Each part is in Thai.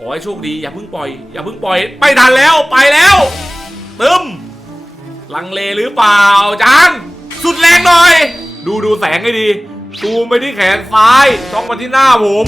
ขอให้โชคดีอย่าเพิ่งปล่อยอย่าเพิ่งปล่อย ไปทันแล้วไปแล้วตึมลังเลหรือเปล่าจานสุดแรงหน่อย ดูดูแสงให้ดีซูมไปที่แขนซ้ายจ้องมาที่หน้าผม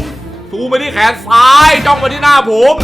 ซูมไปที่แขนซ้ายจ้องมาที่หน้าผม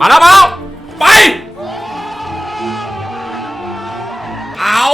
มาแล้วเปล่าไป เอา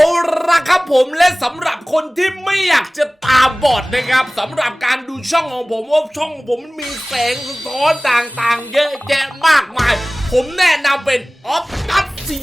ละครับผมและสำหรับคนที่ไม่อยากจะตาบอดนะครับสำหรับการดูช่องของผมว่าช่องของผมมันมีแสงสะท้อนต่างๆ เยอะแยะมากมาย ผมแนะนำเป็นออฟตัสซี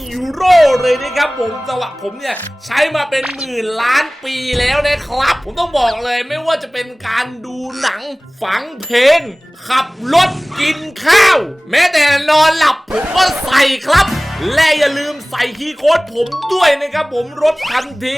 เลยนะครับผมสำหรับผมเนี่ยใช้มาเป็นหมื่นล้านปีแล้วนะครับ ผมต้องบอกเลยไม่ว่าจะเป็นการดูหนังฝังเพลง ขับรถกินข้าว แม้แต่นอนหลับผมก็ใส่ครับและอย่าลืมใส่คีย์โค้ดผมด้วยนะครับผมลดทันที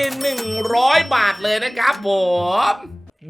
100 บาทเลยนะครับผม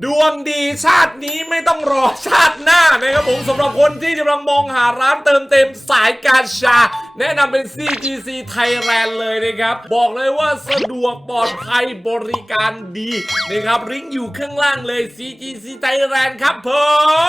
ดวงดีชาตินี้ไม่ต้องรอชาติหน้านะครับผมสำหรับคนที่กำลังมองหาร้านเติมเต็มสายการชา แนะนำเป็น CGC Thailand เลยนะครับ บอกเลยว่าสะดวกปลอดภัยบริการดีนะครับลิงก์อยู่ข้างล่างเลย CGC Thailand ครับผ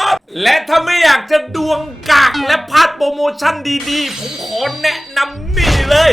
มและถ้าไม่อยากจะดวงกากและพลาดโปรโมชั่นดีๆ ผมขอแนะนำนี่เลย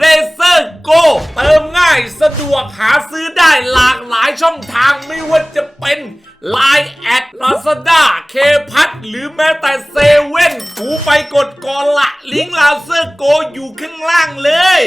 r a z e r Go เติมง่ายสะดวกหาซื้อได้หลากหลายช่องทางไม่ว่าจะเป็น Line แอด Lazada เคพัทหรือแม้แต่เซเว่นกูไปกดก่อนละ ลิงก์ลาเซอร์โกอยู่ข้างล่างเลย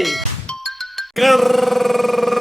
กร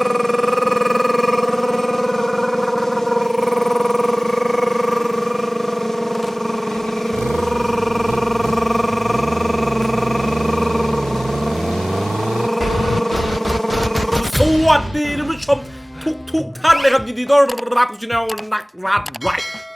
นะครับยินดีต้อนรับคุณช่องนักรัดไร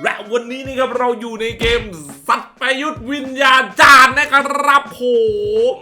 และวันนี้นี่ครับเราอยู่ในเกมสัตว์ประยุทธ์วิญญาจารนะครับผม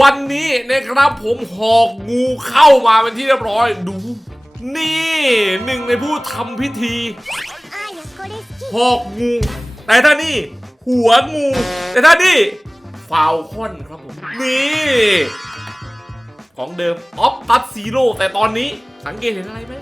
วันนี้นะครับผมหอกงูเข้ามาเป็นที่เรียบร้อยดู นี่หนึ่งในผู้ทำพิธี หอกงู แต่ถ้านี่ หัวงู แต่ถ้านี่ฟาวคอนครับผม นี่ ของเดิมออฟตัดซีโร่แต่ตอนนี้สังเกตเห็นอะไรไหม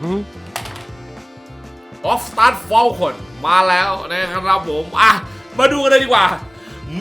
ออฟตัดฟาวคอนมาแล้วนะครับผมอะมาดูกันเลยดีกว่า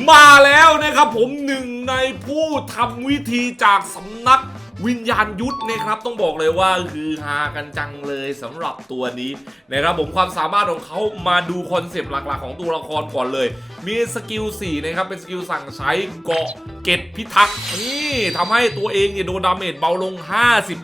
มาแล้วนะครับผมหนึ่งในผู้ทำวิธีจากสำนัก วิญญาณยุทธนะครับต้องบอกเลยว่าคือฮากันจังเลยสำหรับตัวนี้นะครับผมความสามารถของเขามาดูคอนเซปต์หลักๆ ของตัวละครก่อนเลย มีสกิล4นะครับเป็นสกิลสั่งใช้เกาะเกตพิทักษ์นี่ทำให้ตัวเองเนี่ยโดนดาเมจเบาลง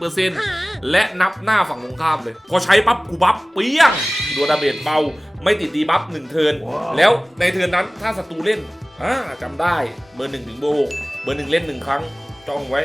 50%และนับหน้าฝั่งตรงข้ามเลย พอใช้ปั๊บกูบัฟเปี้ยงโดนดาเมจเบาไม่ติดดีบัฟหนึ่งเทิร์นแล้วในเทิร์นนั้นถ้าศัตรูเล่นอ่าจำได้เบอร์หนึ่งถึงเบอร์หกเบอร์หนึ่งเล่นหนึ่งครั้งจ้องไว้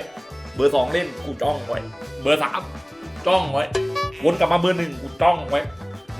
เบอร์สองเล่นกูจ้องไว้ เบอร์สามจ้องไว้ วนกลับมาเบอร์หนึ่งกูจ้องไว้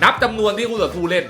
นับจำนวนที่คู่ต่อสู้เล่น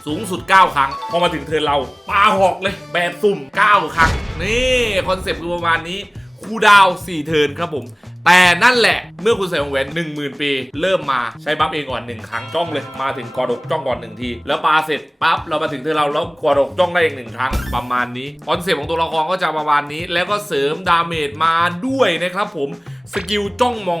สูงสุด 9 ครั้ง พอมาถึงเทินเราปาหอกเลย แบบสุ่ม 9 ครั้ง นี่ คอนเซปต์คือประมาณนี้ คูดาว 4 เทินครับผม แต่นั่นแหละเมื่อคุณใส่วงแหวน1 0,000 ปี เริ่มมาใช้บัฟเองก่อน1ครั้งจ้องเลยมาถึงกอดกจ้องก่อน1ที แล้วปาเสร็จปั๊บเรามาถึงเธอเราแล้วกอดกจ้องได้อีกหนึ่งครั้งประมาณนี้คอนเซปต์ของตัวละครก็จะประมาณนี้ แล้วก็เสริมดาเมจมาด้วยนะครับผมสกิลจ้องมอง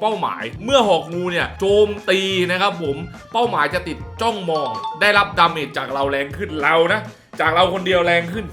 เป้าหมาย เมื่อหอกงูเนี่ยโจมตีนะครับผมเป้าหมายจะติดจ้องมอง ได้รับดาเมจจากเราแรงขึ้นเรานะ จากเราคนเดียวแรงขึ้น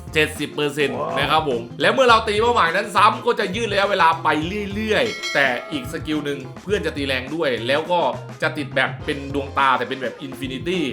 70%นะครับผม แล้วเมื่อเราตีเป้าหมายนั้นซ้ำก็จะยืดระยะเวลาไปเรื่อยๆ แต่อีกสกิลหนึ่งเพื่อนจะตีแรงด้วย แล้วก็จะติดแบบเป็นดวงตาแต่เป็นแบบอินฟินิตี้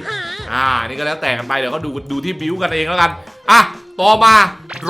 อ่านี่ก็แล้วแต่กันไปเดี๋ยวก็ดูดูที่บิวกันเองแล้วกันอะ ต่อมา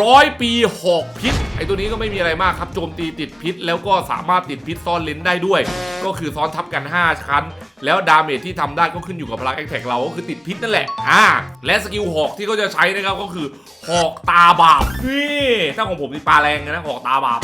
ร้อยปีหอกพิษ ไอตัวนี้ก็ไม่มีอะไรมากครับโจมตีติดพิษ แล้วก็สามารถติดพิษซ้อนเลนได้ด้วย ก็คือซ้อนทับกัน 5 ชั้น แล้วดาเมจที่ทำได้ก็ขึ้นอยู่กับพลังแอคแท็กเราก็คือติดพิษนั่นแหละอ่าและสกิลหอกที่เขาจะใช้นะครับก็คือหอกตาบาปนี่ถ้าของผมนี่ปลาแรงนะหอกตาบาป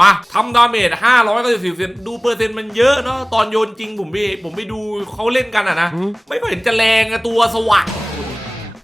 มาทำดาเมจ594เซนดูเปอร์เซ็นต์มันเยอะเนาะตอนโยนจริงผมไปผมไปดูเขาเล่นกันอะนะไม่ค่อยเห็นจะแรงอะตัวสว่าง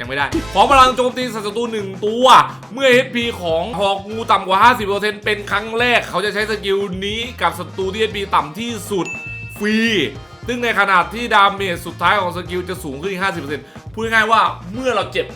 ยังไม่ได้ ขอพลังโจมตีศัตรูหนึ่งตัว เมื่อ HP ของหอกงูต่ำกว่า 50%เป็นครั้งแรก เขาจะใช้สกิลนี้กับศัตรูที่ HP ต่ำที่สุดฟรี ซึ่งในขนาดที่ดาเมจสุดท้ายของสกิลจะสูงขึ้นอีก50%พูดง่ายๆว่าเมื่อเราเจ็บ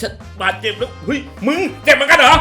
ฉันบาดเจ็บแล้วเฮ้ยมึงเจ็บเหมือนกันเหรอ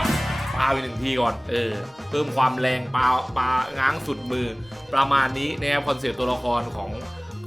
ปาไปหนึ่งทีก่อน เออ เพิ่มความแรงปาปาง้างสุดมือ ประมาณนี้นะครับคอนเซ็ปต์ตัวละครของ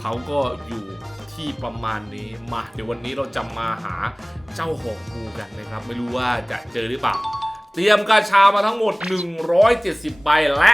เขาก็อยู่ ที่ประมาณนี้มาเดี๋ยววันนี้เราจะมาหาเจ้าหอกงูกันนะครับ ไม่รู้ว่าจะเจอหรือเปล่า เตรียมกาชามาทั้งหมด 170 ใบและ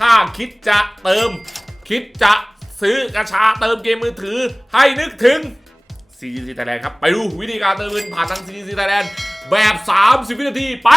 ถ้าคิดจะเติม คิดจะซื้อกาชาเติมเกมมือถือ ให้นึกถึง CGC Thailand ครับ ไปดูวิธีการเติมเงินผ่านทาง CGC Thailand แบบ 30 วินาทีไป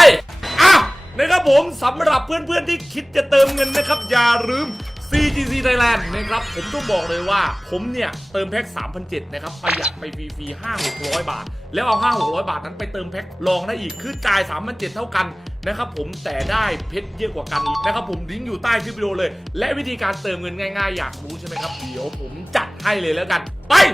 อะนะครับผมสำหรับเพื่อนๆที่คิดจะเติมเงินนะครับ อย่าลืม CGC Thailand นะครับ ผมต้องบอกเลยว่าผมเนี่ย เติมแพ็ค3,007นะครับ ประหยัดไปฟรีๆ5 600 บาท แล้วเอา 5 600 บาทนั้นไปเติมแพ็คลองได้อีก คือจ่าย3,007เท่ากันนะครับผมแต่ได้เพชรเยอะกว่ากันนะครับผมลิงก์อยู่ใต้คลิปวิดีโอเลย และวิธีการเติมเงินง่ายๆ อยากรู้ใช่ไหมครับเดี๋ยวผมจัดให้เลยแล้วกันไป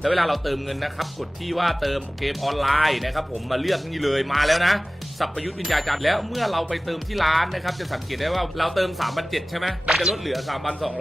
แล้วเวลาเราเติมเงินนะครับ กดที่ว่าเติมเกมออนไลน์นะครับผมมาเลือกนี่เลยมาแล้วนะ สัพพยุทธวิญญาจารย์แล้วเมื่อเราไปเติมที่ร้านนะครับจะสังเกตได้ว่าเราเติม3 7 0 0ใช่ไหมมันจะลดเหลือ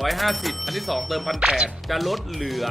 3,250 อันที่ 2 เติม1,800จะลดเหลือ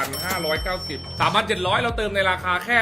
1,590 3,700 เราเติมในราคาแค่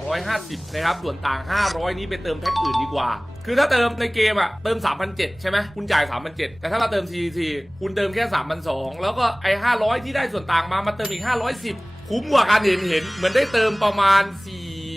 3,250 นะครับ ส่วนต่าง 500 นี้ไปเติมแพ็คอื่นดีกว่าคือถ้าเติมในเกมอะเติม 3,700 ใช่ไหมคุณจ่าย 3,700 แต่ถ้าเราเติม CCC คุณเติมแค่ 3,200 แล้วก็ไอ้ 500 ที่ได้ส่วนต่างมา มาเติมอีก 510 คุ้มกว่าการเห็นเห็น เหมือนได้เติมประมาณ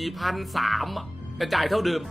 4,300อะ แต่จ่ายเท่าเดิม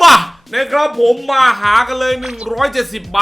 มานะครับผมมาหากันเลย 170 ใบ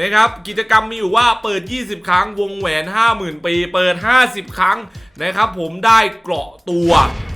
นะครับกิจกรรมมีอยู่ว่าเปิด 20 ครั้งวงแหวน 50,000 ปี เปิด 50 ครั้งนะครับผมได้เกราะตัว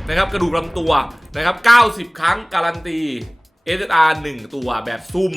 นะครับกระดูกลำตัวนะครับ 90 ครั้งการันตี SSR 1 ตัวแบบซุ่ม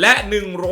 และ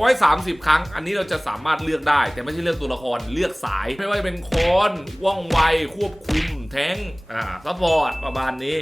130 ครั้ง อันนี้เราจะสามารถเลือกได้ แต่ไม่ใช่เลือกตัวละคร เลือกสาย ไม่ว่าจะเป็นคอน ว่องไว ควบคุม แทงอ่าซัพพอร์ตประมาณนี้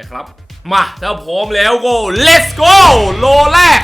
นะครับ มาถ้าพร้อมแล้วก็ let's go โลแรก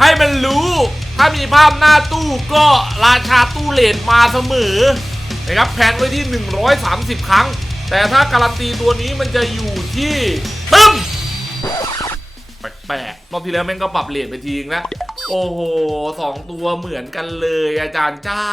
ให้มันรู้ ถ้ามีภาพหน้าตู้ก็ราชาตู้เลนมาเสมอนะครับแพนไว้ที่ 130 ครั้ง แต่ถ้าการันตีตัวนี้มันจะอยู่ที่ตึ้มแปลกๆรอบที่แล้วแม่งก็ปรับเลทไปทีงนะ โอ้โหสองตัวเหมือนกันเลยอาจารย์เจ้า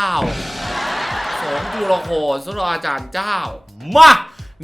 สองตัวละครสำหรับอาจารย์เจ้า มา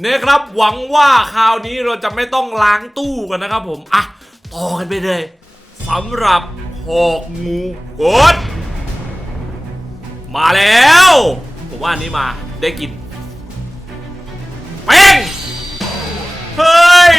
นะครับหวังว่าคราวนี้เราจะไม่ต้องล้างตู้กันนะครับผม อะ ต่อกันไปเลยสำหรับหอกงูกด มาแล้ว ผมว่าอันนี้มาได้กินเป้งเฮ้ย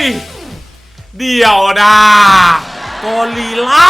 เดี๋ยวนะกอริลล่า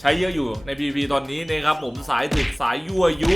ใช้เยอะอยู่ใน PVP ตอนนี้นะครับผมสายถึกสายยั่วยุ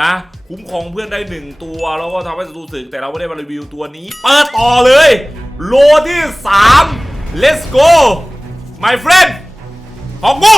นะคุ้มครองเพื่อนได้หนึ่งตัว แล้วก็ทำให้ศัตรูสึก แต่เราไม่ได้มารีวิวตัวนี้ เปิดต่อเลย โลที่ 3 let's go my friend ของกู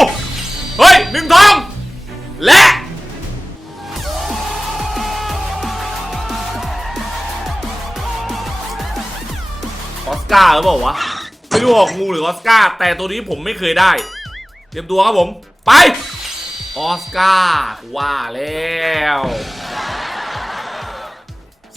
เฮ้ยหนึ่งทอง และออสการ์หรือเปล่าวะ ไม่รู้หอกงูหรือออสการ์แต่ตัวนี้ผมไม่เคยได้ เตรียมตัวครับผม ไป ออสการ์ว่าแล้ว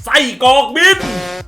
ใส่กอกบิน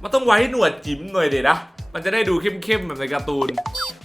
มันต้องไว้หนวดจิ้มหน่อยเด็ดนะ มันจะได้ดูเข้มๆ แบบในการ์ตูน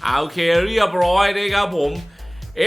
อ่าโอเคเรียบร้อยนะครับผม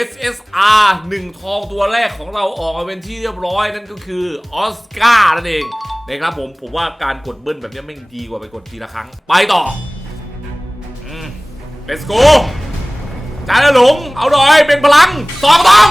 SSR 1 ทองตัวแรกของเราออกมาเป็นที่เรียบร้อยนั่นก็คือออสการ์นั่นเองนะครับผมผมว่าการกดเบิ้ลแบบนี้ไม่งดีกว่าไปกดทีละครั้ง ไปต่อ let's go จานหลง เอาหน่อยเป็นพลังสองต้อง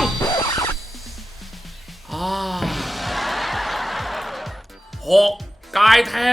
หกกายแท้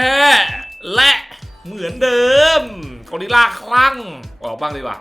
และเหมือนเดิมกอริลล่าคลั่ง ออกบ้างดีกว่า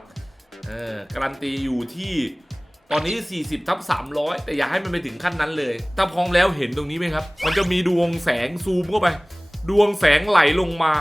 เออการันตีอยู่ที่ตอนนี้ 40ทับ300 แต่อย่าให้มันไปถึงขั้นนั้นเลย ถ้าพร้อมแล้วเห็นตรงนี้ไหมครับ มันจะมีดวงแสงซูมเข้าไป ดวงแสงไหลลงมา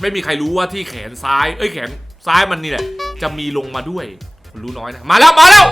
ไม่มีใครรู้ว่าที่แขนซ้าย เอ้ยแขนซ้ายมันนี่แหละ จะมีลงมาด้วย คนรู้น้อยนะ มาแล้ว มาแล้ว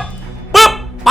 ปึ๊บไป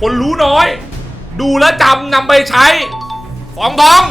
คนรู้น้อย ดูแลจำนำไปใช้ฟองทอง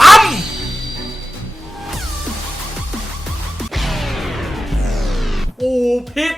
ตั้มปูพิษ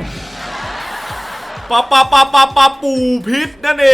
ปะปะปะปะปะปูพิษนั่นเอ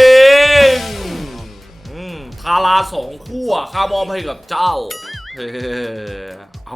งอืมทาราสองคู่อะข้ามอบให้กับเจ้าเฮ้เอา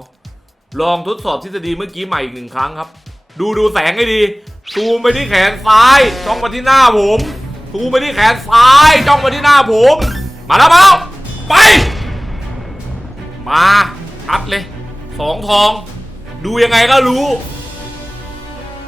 ลองทดสอบทฤษฎีเมื่อกี้ใหม่อีกหนึ่งครั้งครับ ดูดูแสงให้ดี ซูมไปที่แขนซ้ายจ้องมาที่หน้าผมซูมไปที่แขนซ้ายจ้องมาที่หน้าผม มาแล้วมาแล้วไป มาชัดเลยสองทอง ดูยังไงก็รู้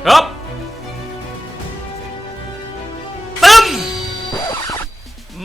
ครับตึ้ม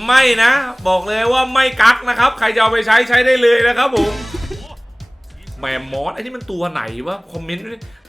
ไม่นะ บอกเลยว่าไม่กักนะครับ ใครจะเอาไปใช้ใช้ได้เลยนะครับผมแมมมอสไอ้นี่มันตัวไหนวะคอมเมนต์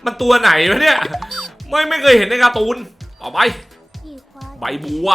มันตัวไหนวะเนี่ย ไม่ไม่เคยเห็นในการ์ตูนต่อไป ใบบัว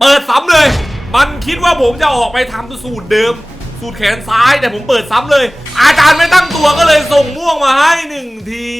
เปิดซ้ำเลย มันคิดว่าผมจะออกไปทำสูตรเดิม สูตรแขนซ้ายแต่ผมเปิดซ้ำเลย อาจารย์ไม่ตั้งตัวก็เลยส่งม่วงมาให้หนึ่งที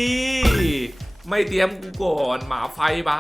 ไม่เตรียมกูก่อนหมาไฟไป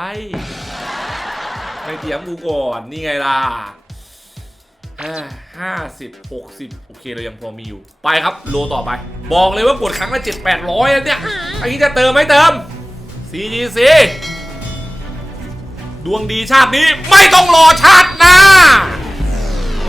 ไม่เตรียมกูก่อนนี่ไงล่ะห้าสิบหกสิบโอเคเรายังพอมีอยู่ ไปครับ โลต่อไป บอกเลยว่ากดครั้งละเจ็ดแปดร้อยเนี่ยอันนี้จะเติมไหมเติม CGC ดวงดีชาตินี้ไม่ต้องรอชาติหน้า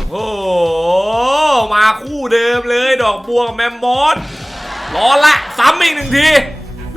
โอ้โห มาคู่เดิมเลยดอกบัวกับแมมมอสร้อนละซ้ำอีกหนึ่งที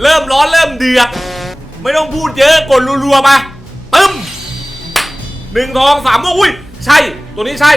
เริ่มร้อนเริ่มเดือด ไม่ต้องพูดเยอะกดรัวๆไปตึ้มหนึ่งทองสามโมอุ้ย ใช่ ตัวนี้ใช่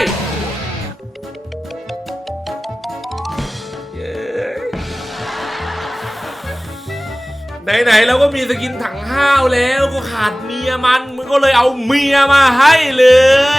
ไหนๆเราก็มีสกินถังห้าวแล้วก็ขาดเมียมันมึงก็เลยเอาเมียมาให้เล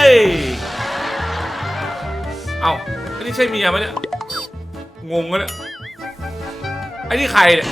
ย เอ้าไอ้นี่ใช่เมียไหมเนี่ย งงกันเนี่ยไอ้นี่ใครเนี่ย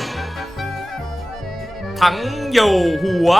ถังโยหัว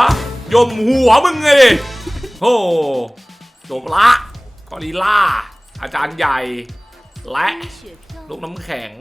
ยมหัวมึงไงดิโอ้จบละกอริลล่า อาจารย์ใหญ่ และ ลูกน้ำแข็ง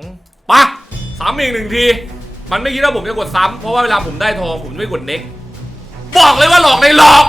ปะสามอีกหนึ่งที มันไม่คิดว่าผมจะกดซ้ำเพราะว่าเวลาผมได้ทองผมจะไม่กดเน็กบอกเลยว่าหลอกในหลอก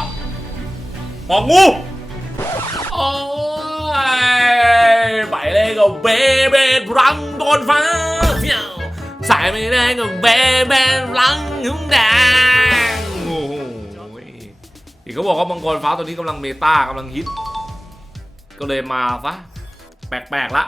หอกงูโอ้ยไปเลยกับเบเบดรังโดนฟ้าเียวสายไม่ได้กับเบเบดรังหุ่งแดงโอ้โหอีกเขาบอกว่ามังกรฟ้าตัวนี้กำลังเมตากำลังฮิต ก็เลยมาซะแปลกๆละ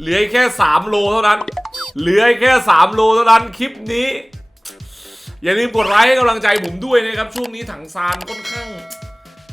เหลือแค่ 3 โลเท่านั้น เหลือแค่ 3 โลเท่านั้นคลิปนี้ อย่าลืมกดไลค์ให้กำลังใจผมด้วยนะครับ ช่วงนี้ถังซานค่อนข้าง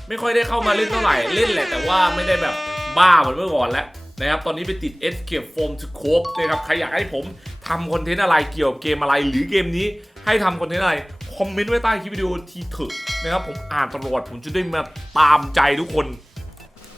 ไม่ค่อยได้เข้ามาเล่นเท่าไหร่เล่นแหละแต่ว่าไม่ได้แบบบ้าเหมือนเมื่อก่อนแล้วนะครับตอนนี้ไปติด Escape Foam to Cope นะครับใครอยากให้ผมทำคอนเทนต์อะไรเกี่ยวกับเกมอะไร หรือเกมนี้ให้ทำคอนเทนต์อะไรคอมเมนต์ไว้ใต้คลิปวิดีโอทีเถอะนะครับผมอ่านตลอดผมจะได้มาตามใจทุกคน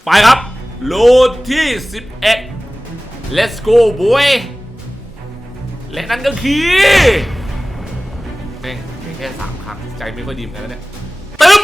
ไปครับ โลที่ 11 let's go boy และนั่นก็คือแม่งเพียงแค่สามครั้งใจไม่ค่อยดีเหมือนกันนะเนี่ยตึ้ม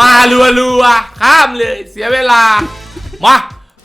มารัวรัวๆข้ามเลยเสียเวลา มา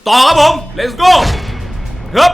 ต่อครับผม let's go ครับ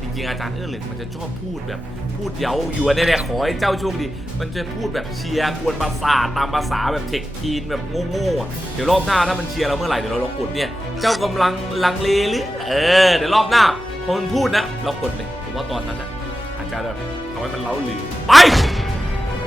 จริงๆอาจารย์เอื้อเหล็กมันจะชอบพูดแบบ พูดเย้าหยวนเนี่ยแหละขอให้เจ้าโชคดี มันจะพูดแบบเชียร์กวนประสาทตามภาษาแบบเทคกีนแบบโง่ๆเดี๋ยวรอบหน้าถ้ามันเชียร์เราเมื่อไหร่เดี๋ยวเราลองกดเนี่ย เจ้ากำลังลังเลหรือเออเดี๋ยวรอบหน้าพอมันพูดนะเรากดเลยผมว่าตอนนั้นนะอาจจะแบบทำให้มันเล้าหรือไป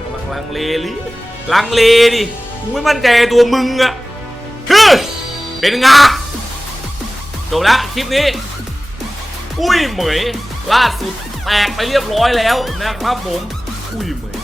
กำลังลังเลลิลังเลดิกูไม่มั่นใจตัวมึงอะคือเป็นไงาจบแล้วคลิปนี้ อุ้ยเหมยล่าสุด แตกไปเรียบร้อยแล้วนะครับผมอุ้ยเหมย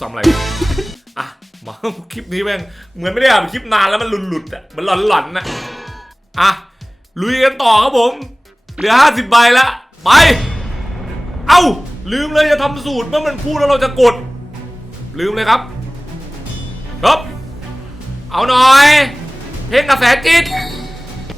ทำอะไรอะมาคลิปนี้แม่งเหมือนไม่ได้อ่านคลิปนานแล้วมันหลุดๆอะมันหลอนๆนะอะลุยกันต่อครับผม เหลือ 50ใบล้วไป เอ้า ลืมเลยจะทำสูตรเมื่อมันพูดแล้วเราจะกด ลืมเลยครับครับ เอาหน่อย เพลงกระแสจิต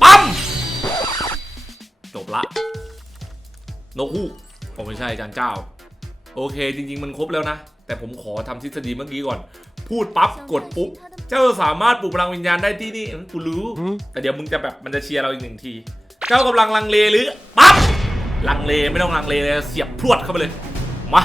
ปั๊มจบละ นกฮูกผมไม่ใช่อาจันเจ้า โอเค จริง ๆ มันครบแล้วนะ แต่ผมขอทำทฤษฎีเมื่อกี้ก่อน พูดปั๊บกดปุ๊บ เจ้าสามารถปลุกพลังวิญญาณได้ที่นี่อืมกูรู้ แต่เดี๋ยวมึงจะแบบมันจะเชียร์เราอีกหนึ่งที เจ้ากำลังลังเลหรือปั๊บลังเลไม่ต้องลังเลเลยเสียบพรวดเข้าไปเลยมา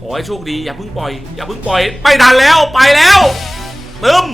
ขอให้โชคดีอย่าเพิ่งปล่อย อย่าเพิ่งปล่อย ไปทันแล้วไปแล้วตึม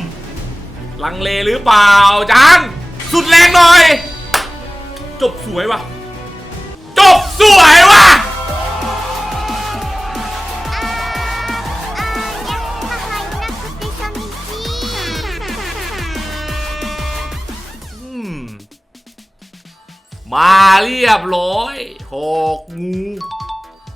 ลังเลหรือเปล่าจานสุดแรงหน่อย จบสวยว่ะ จบ สวยว่ะมาเรียบร้อยหอกงู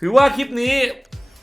ถือว่าคลิปนี้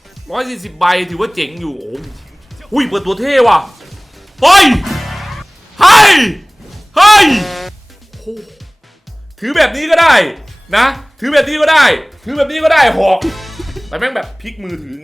140ใบถือว่าเจ๋งอยู่โอ้ยอุ้ยเปิดตัวเท่ว่ะเฮ้ยเฮ้ยเฮ้ยถือแบบนี้ก็ได้ นะ ถือแบบนี้ก็ได้ ถือแบบนี้ก็ได้หอกแต่แม่งแบบพลิกมือถือ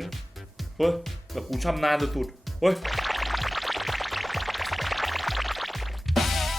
เฮ้ยแบบกูชำนาญสุดๆเฮ้ย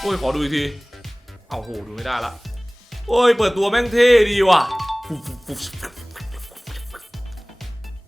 อ้ยขอดูอีกทีเอาโหดูไม่ได้ละโอ้ยเปิดตัวแม่งเท่ดีว่ะ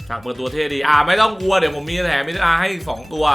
ฉากเปิดตัวเท่ดีอ่าไม่ต้องกลัวเดี๋ยวผมมีแถมมิตรอาให้อีกสองตัว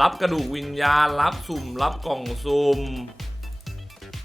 รับกระดูกวิญญาณรับสุ่ม รับกล่องสุ่ม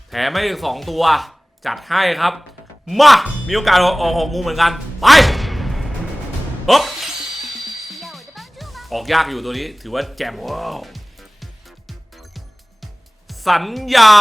แถมให้อีกสองตัว จัดให้ครับ มา มีโอกาสออกหองงูเหมือนกัน ไปอบออกยากอยู่ตัวนี้ ถือว่าแจ่มสัญญา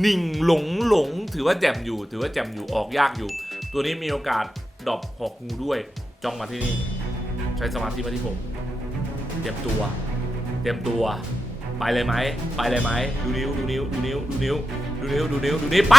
หนิงหลงหลง ถือว่าแจมอยู่ ถือว่าแจมอยู่ออกยากอยู่ ตัวนี้มีโอกาสดอบหอกงูด้วยจ้องมาที่นี่ ใช้สมาธิมาที่ผมเตรียมตัว เตรียมตัว ไปเลยไหม ไปเลยไหม ดูนิ้ว ดูนิ้ว ดูนิ้ว ดูนิ้ว ดูนิ้ว ดูนิ้ว ดูนิ้ว ไป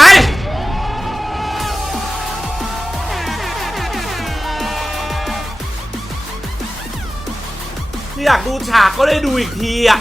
อยากดูฉากก็ได้ดูอีกทีอะ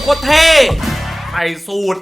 โคตรเท่ใส่สูตร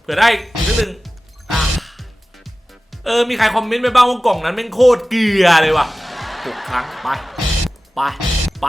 เผื่อได้อีกนิดนึงอะเออ มีใครคอมเมนต์ไปบ้างว่ากล่องนั้นแม่งโคตรเกลือเลยว่ะหกครั้งไปไปไป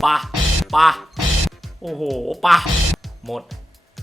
ไปไปโอ้โหไปหมด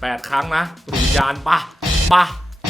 แปดครั้งนะกระดูกวิญญาณไปะปะ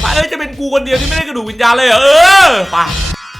ปะเอ้ยจะเป็นกูคนเดียวที่ไม่ได้กระดูกวิญญาณเลยเหรอเออไปะ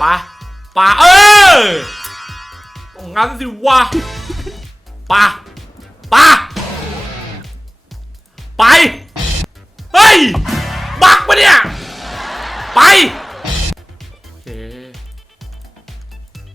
ปะปะเอองั้นสิวะ ปะปะไป เฮ้ย บักปะเนี่ย ไปโอเค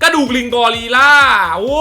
กระดูกลิงกอรีล่า โอ้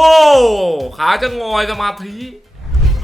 ขาจะงอยสมาธิ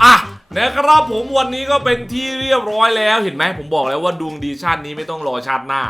อะนะครับผมวันนี้ก็เป็นที่เรียบร้อยแล้วเห็นไหมผมบอกแล้วว่าดวงดีชาตินี้ไม่ต้องรอชาติหน้า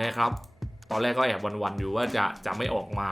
นะครับ ตอนแรกก็แอบวันๆอยู่ว่าจะจะไม่ออกมา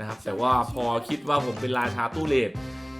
นะครับ แต่ว่าพอคิดว่าผมเป็นราชาตู้เลด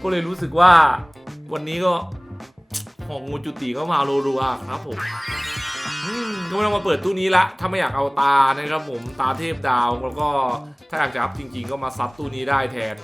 ก็เลยรู้สึกว่าวันนี้ก็หองงูจุติก็มารัวครับผมก็ไม่ต้องมาเปิดตู้นี้ละ ถ้าไม่อยากเอาตานะครับผมตาเทพดาวแล้วก็ถ้าอยากจะอัพจริง ๆ ก็มาซัดตู้นี้ได้แทน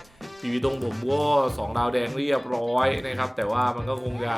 ปีวีตรงผมก็สองดาวแดงเรียบร้อยนะครับ แต่ว่ามันก็คงจะ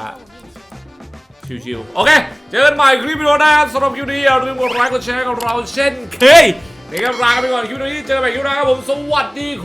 ชิวๆโอเค เจอกันใหม่คลิปวิดีโอหน้าสำหรับคลิปนี้อย่าลืมกดไลค์กดแชร์กับเราเช่นเคยนะครับลาไปก่อนคลิปนี้เจอกันใหม่คลิปหน้าครับผมสวัสดีค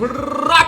รับ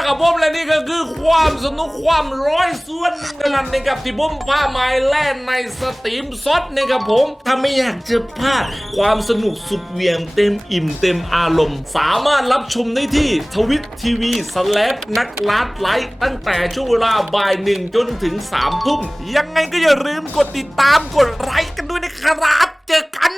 ละกับผมและนี่ก็คือความสนุกความร้อยส่วนนึ่งกันในกับที่ผมพาไม้แล่นในสตรีมซดนะครับผมถ้าไม่อยากจะพลาดความสนุกสุดเหวียงเต็มอิ่มเต็มอารมณ์ สามารถรับชมได้ที่ทวิตทีวีสแลปนักลัดไลฟ์ตั้งแต่ช่วงเวลาบ่ายหนึ่งจนถึงสามทุ่ม ยังไงก็อย่าลืมกดติดตามกดไลค์กันด้วยนะครับ เจอกัน